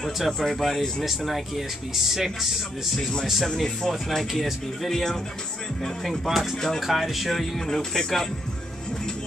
What's up everybody, it's Mr. Nike SB6. This is my 74th Nike SB video. Got a pink box Dunk High to show you, new pickup.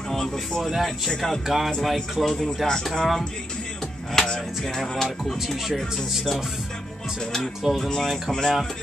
Um, before that, check out godlikeclothing.com. Uh, it's going to have a lot of cool t-shirts and stuff. It's a new clothing line coming out.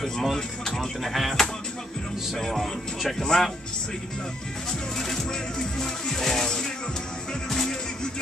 Good month, month and a half. So um, check them out.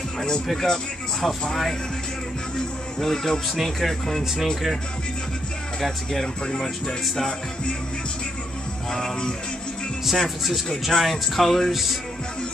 And my new pickup, HUF High. Really dope sneaker, clean sneaker. I got to get them pretty much dead stock. Um, San Francisco Giants colors.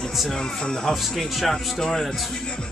It's um, from the HUF Skate Shop store. That's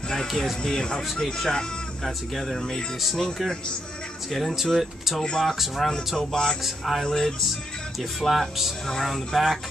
Nike SB and HUF Skate Shop got together and made this sneaker. Let's get into it. Toe box, around the toe box, eyelids, your flaps, and around the back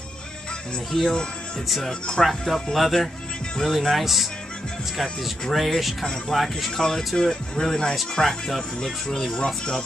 and the heel. It's a cracked up leather, really nice. It's got this grayish, kind of blackish color to it. Really nice, cracked up. It looks really roughed up,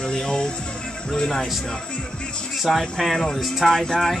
really old. Really nice though. Side panel is tie-dye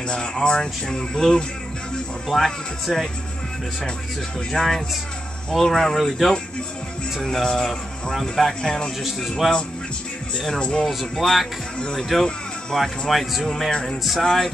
in uh, orange and blue, or black you could say, for the San Francisco Giants. All around really dope. It's in the, around the back panel just as well. The inner walls are black, really dope. Black and white Zoom Air inside.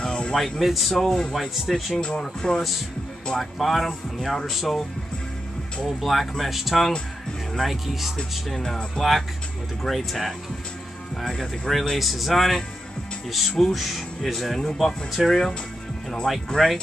Uh, white midsole, white stitching going across, black bottom on the outer sole, all black mesh tongue, and Nike stitched in uh, black with a gray tag. I got the gray laces on it. Your swoosh is a nubuck material in a light gray,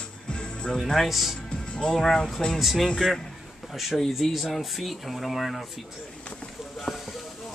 really nice. All around clean sneaker. I'll show you these on feet and what I'm wearing on feet today.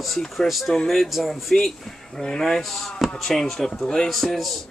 Sea crystal mids on feet, really nice. I changed up the laces,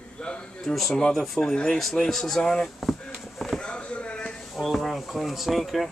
threw some other fully laced laces on it all around clean sneaker.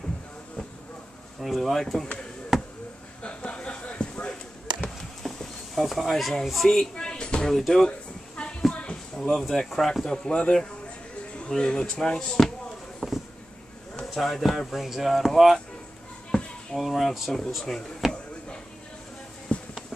Really like them. HUF highs on feet. Really dope. I love that cracked up leather. Really looks nice. The tie dye brings it out a lot. All around simple sneaker.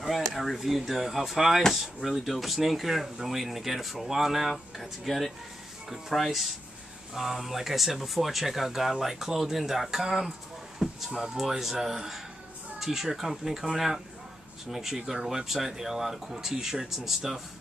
Alright, I reviewed the HUF Highs. Really dope sneaker. Been waiting to get it for a while now. Got to get it. Good price. Um, like I said before, check out godlikeclothing.com. It's my boy's uh, t-shirt company coming out. So make sure you go to the website. They got a lot of cool t-shirts and stuff.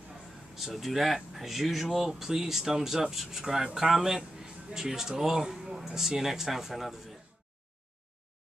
So do that. As usual, please thumbs up, subscribe, comment. Cheers to all. I'll see you next time for another video.